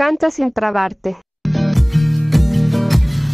Canta sin trabarte.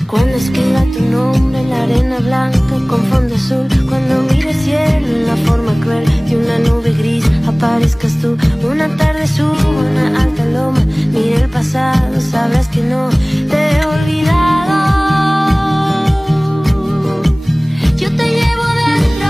Cuando escriba tu nombre en la arena blanca con fondo azul Cuando mire el cielo en la forma cruel de una nube gris Aparezcas tú, una tarde subo una alta loma Mire el pasado, sabrás que no te he olvidado Yo te llevo dentro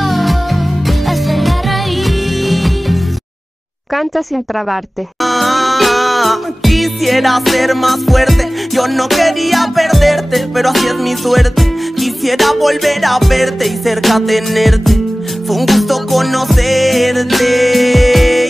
hasta la raíz Canta sin trabarte. Quisiera ser más fuerte, yo no quería perderte, pero así es mi suerte. Quisiera volver a verte y cerca tenerte. Fue un gusto conocerte.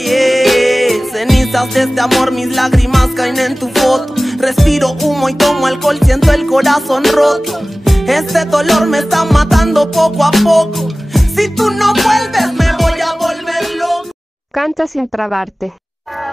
yeah. Cenizas de este amor, mis lágrimas caen en tu foto. Respiro humo y tomo alcohol, siento el corazón roto. Este dolor me está matando poco a poco. Si tú no vuelves, me voy a volver loco. Canta sin trabarte.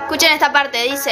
Escuchen esta parte, dice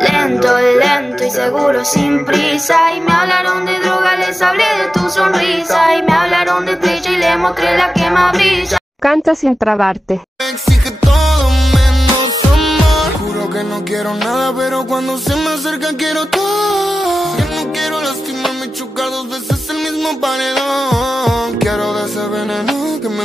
Lento, lento y seguro sin prisa Y me hablaron de droga, les hablé de tu sonrisa Y me hablaron de estrella y le mostré la que más brilla Canta sin trabarte. Me exige todo menos amor. Juro que no quiero nada, pero cuando se me acerca quiero todo. Yo no quiero lastimarme y chocar dos veces el mismo paredón. Quiero de ese veneno que me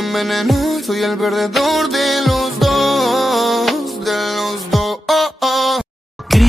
envenenó. Soy el perdedor de los dos, de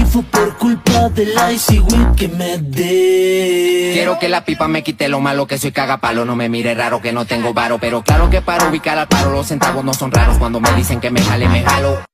Grifo por culpa del icy whip que me dé. Quiero que la pipa me quite lo malo que soy cagapalo. No me mire raro que no tengo varo Pero claro que para ubicar al paro Los centavos no son raros Cuando me dicen que me jale, me jalo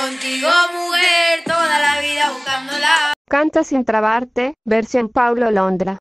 contigo mujer Toda la vida buscándola Canta sin trabarte. Versión Paulo Londra.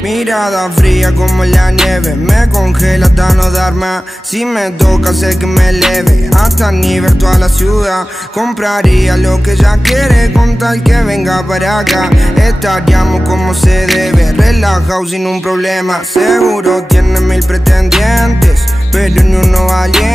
Mirada fría como la nieve, me congela hasta no dar más. Si me toca, sé que me eleve hasta nivel toda la ciudad. Compraría lo que ella quiere con tal que venga para acá. Estaríamos como se debe, relajado sin un problema. Seguro tiene mil pretendientes, pero ni uno valiente.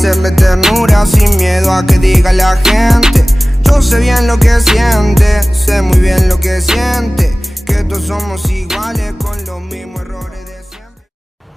Para hacerle ternura sin miedo a que diga la gente. Yo sé bien lo que siente, sé muy bien lo que siente. Que todos somos iguales con los mismos errores de siempre.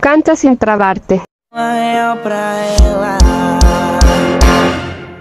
Canta sin trabarte.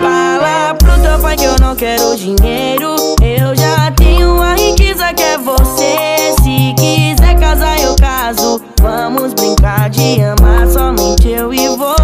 Fala pro teu pai que eu não quero dinheiro. Eu já tenho a riqueza que é você. Se quiser casar, eu caso. Vamos brincar de amar somente eu e você.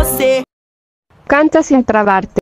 Canta sin trabarte.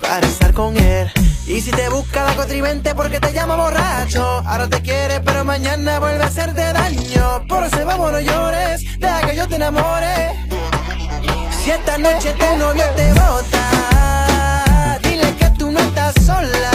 para estar con él. Y si te busca la contribuente porque te llama borracho, ahora te quiere pero mañana vuelve a hacerte daño. Por eso vamos no llores, deja que yo te enamore. Si esta noche tu novio te bota, dile que tú no estás sola,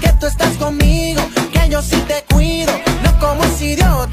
que tú estás conmigo, que yo sí te cuido, no como ese idiota.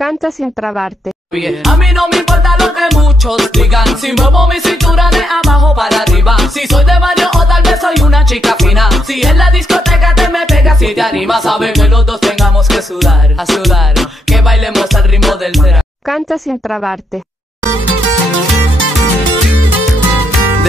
Canta sin trabarte. A mí no me importa lo que muchos digan. Si muevo mi cintura de abajo para arriba. Si soy de barrio o tal vez soy una chica fina. Si en la discoteca te me pegas si te animas. Sabe que los dos tengamos que sudar, a sudar. Que bailemos al ritmo del cera Canta sin trabarte.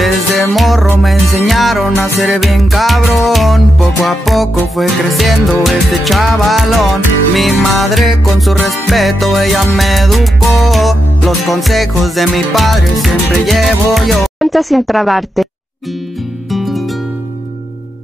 Desde morro me enseñaron a ser bien cabrón. Poco a poco fue creciendo este chavalón. Mi madre con su respeto, ella me educó. Los consejos de mi padre siempre llevo yo. Canta sin trabarte.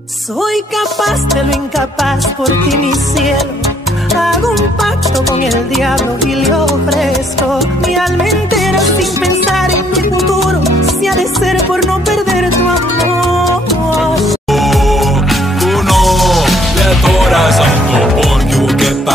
Soy capaz de lo incapaz por ti, mi cielo. Hago un pacto con el diablo y le ofrezco mi alma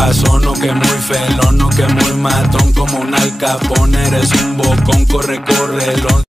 pasó? No que muy felón, no que muy matón Como un alcapón, eres un bocón Corre, corre, lo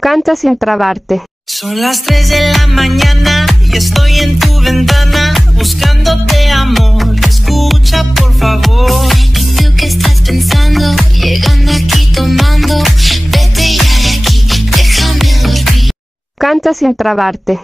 Canta sin trabarte. Son las 3 de la mañana y estoy en tu ventana buscándote amor. Escucha por favor. ¿Y tú qué estás pensando? Llegando aquí tomando Vete ya de aquí, déjame dormir Canta sin trabarte.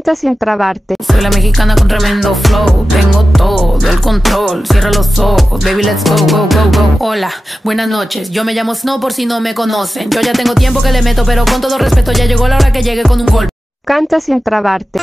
Canta sin trabarte. Soy la mexicana con tremendo flow. Tengo todo el control. Cierra los ojos, baby, let's go, go, go, go. Hola, buenas noches. Yo me llamo Snow por si no me conocen. Yo ya tengo tiempo que le meto, pero con todo respeto ya llegó la hora que llegue con un golpe. Canta sin trabarte.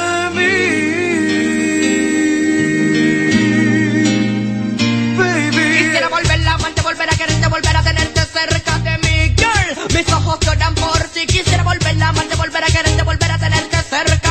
Quisiera volver la amante, volver a quererte, volver a tenerte cerca de mí, girl. Mis ojos lloran por ti. Quisiera volver la amante, volver a quererte, volver a tenerte cerca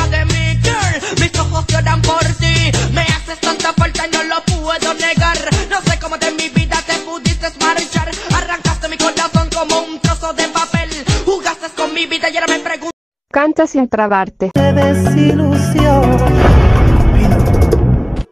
ojos lloran por ti. Me haces tanta falta y no lo puedo negar. No sé cómo de mi vida te pudiste marchar. Arrancaste mi corazón como un trozo de papel. Jugaste con mi vida y ahora me pregunto. Canta sin trabarte. de desilusión.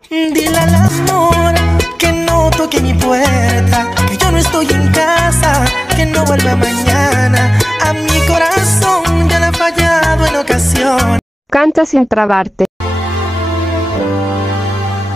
Dile al amor que no toque mi puerta, que yo no estoy en casa, que no vuelva mañana. A mi corazón ya le ha fallado en ocasión. Canta sin trabarte.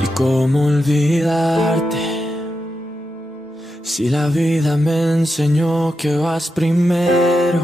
¿Y cómo olvidarte? Si la vida me enseñó que vas primero.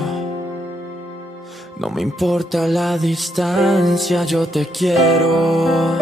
No me importa la distancia, yo te quiero.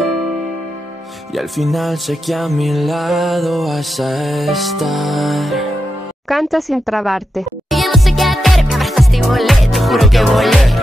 Y al final sé que a mi lado vas a estar. Canta sin trabarte. Ya no sé qué hacer, me abrazaste y volé, te juro que volé.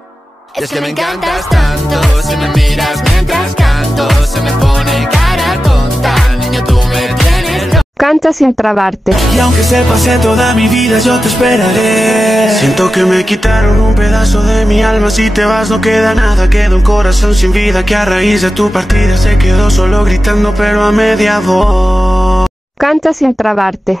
Es que me encantas tanto, si me miras mientras canto, se me pone cara tonta, niño tú me tienes. Canta sin trabarte. Y aunque se pase toda mi vida, yo te esperaré. Siento que me quitaron un pedazo de mi alma. Si te vas, no queda nada. Queda un corazón sin vida que a raíz de tu partida se quedó solo gritando, pero a media voz. Canta sin trabarte.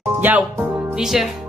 Yao, dice,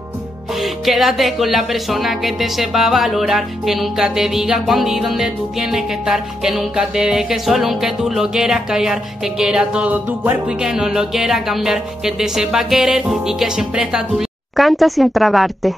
quédate con la persona que te sepa valorar, que nunca te diga cuándo y dónde tú tienes que estar, que nunca te deje solo aunque tú lo quieras callar, que quiera todo tu cuerpo y que no lo quiera cambiar, que te sepa querer y que siempre está a tu. Canta sin trabarte.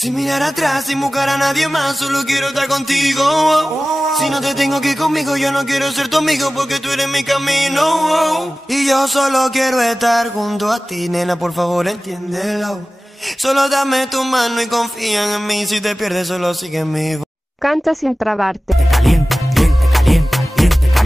Sin mirar atrás, sin buscar a nadie más, solo quiero estar contigo. Si no te tengo que conmigo, yo no quiero ser tu amigo porque tú eres mi camino. Y yo solo quiero estar junto a ti, nena, por favor entiéndelo. Solo dame tu mano y confía en mí, si te pierdes solo sigue mi voz. Canta sin trabarte. A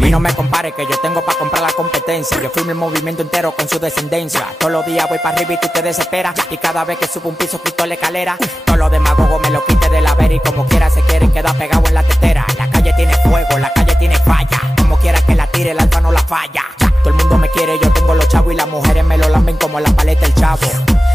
mí no me compare que yo tengo para comprar la competencia. Yo firmo el movimiento entero con su descendencia. Todos los días voy para arriba y tú te desesperas. Y cada vez que subo un piso quito la escalera. Todos los demagogos me lo quite de la vera y como quiera se quieren quedar pegados en la tetera. La calle tiene fuego, la calle tiene falla. Como quiera que la tire, el alfa no la falla. Todo el mundo me quiere, yo tengo los chavos y las mujeres me lo lamben como la paleta del chavo.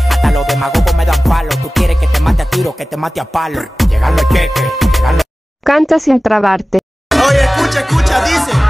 Hasta los demagogos me dan palo. Tú quieres que te mate a tiro, que te mate a palo. Llegando el cheque, llegando Canta sin trabarte. Oye, escucha, escucha, dice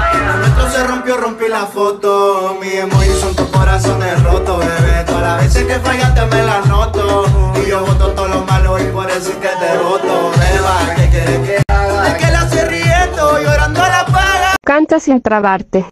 Rompió, rompí la foto Mi emoji son tus corazones rotos, bebé Todas las veces que fallaste me las noto Y yo voto todo lo malo y por eso es que te voto Beba, ¿qué quieres que haga? Es que la estoy riendo, llorando a la paga Canta sin trabarte.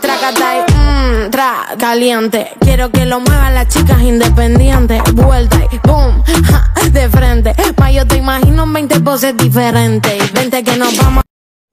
Tracata y mmm, tra, caliente. Quiero que lo muevan las chicas independientes. Vuelta y boom, ja, de frente. Ma yo te imagino en 20 poses diferentes. Y vente que nos vamos.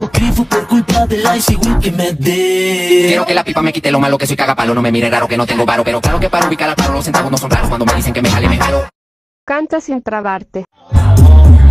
Escribo por culpa del icy weed que me dé Quiero que la pipa me quite lo malo que soy cagapalo No me mire raro que no tengo varo Pero claro que para ubicar al paro los centavos no son raros Cuando me dicen que me jale me jalo Canta sin trabarte.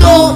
Tú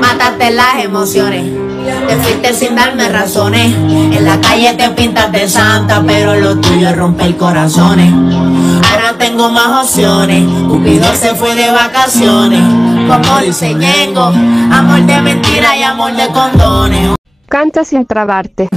mataste las emociones. Te fuiste sin darme razones. En la calle te pintas de santa, pero lo tuyo es romper corazones. Ahora tengo más opciones. Cupido se fue de vacaciones. Como dice Ñengo, amor de mentira y amor de condones. Canta sin trabarte.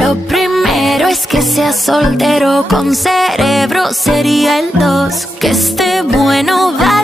Lo primero es que sea soltero con cerebro, sería el dos. Que esté bueno, va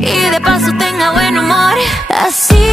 y de paso tenga buen humor. Así,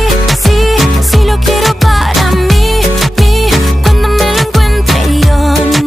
sí, sí lo quiero para mí, mí. Cuando me lo encuentre yo,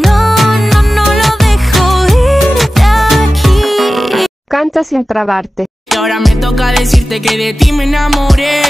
no, no, no lo dejo ir de aquí. Canta sin trabarte. Y ahora me toca decirte que de ti me enamoré.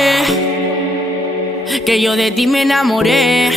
Que yo de ti me enamoré.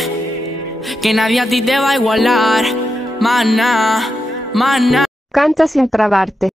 Que nadie a ti te va a igualar. Mana, mana. Canta sin trabarte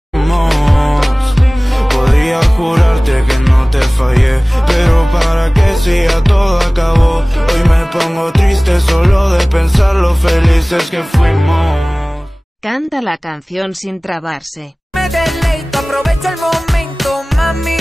a jurarte que no te fallé. Pero para que si ya todo acabó Hoy me pongo triste solo de pensar lo felices que fuimos. Canta la canción sin trabarse. Me deleito, aprovecho el momento, mami.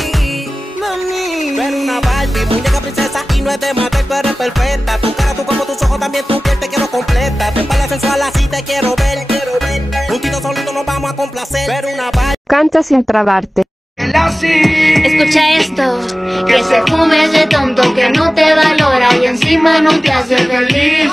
Mami. Pero una Barbie, muñeca princesa y no es de matar, tú eres perfecta. Tu cara, tu cuerpo, tus ojos, también tu piel, te quiero completa. Te espalda sensual, así te quiero ver, te quiero ver Juntito solito nos vamos a complacer. Pero una Barbie. Canta sin trabarte. Escucha esto, que se fume ese tonto que no te valora y encima no te hace feliz.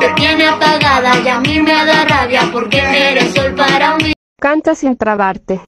Te tiene apagada y a mí me da rabia porque eres sol para mí. Canta sin trabarte.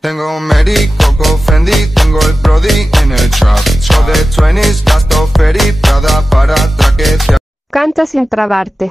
Tengo un Mary, Coco, Fendi, tengo el Brody en el trap. So de 20s, gasto Ferry, Prada para traquetear. Canta sin trabarte.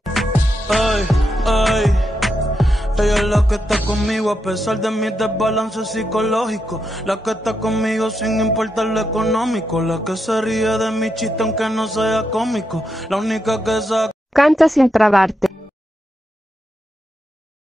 Ay. Ella es la que está conmigo a pesar de mis desbalances psicológicos. La que está conmigo sin importar lo económico. La que se ríe de mi chiste aunque no sea cómico. La única que saca. Canta sin trabarte.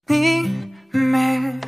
Dime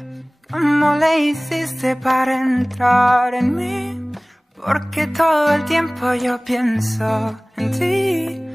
cómo le hiciste para entrar en mí. Porque todo el tiempo yo pienso en ti.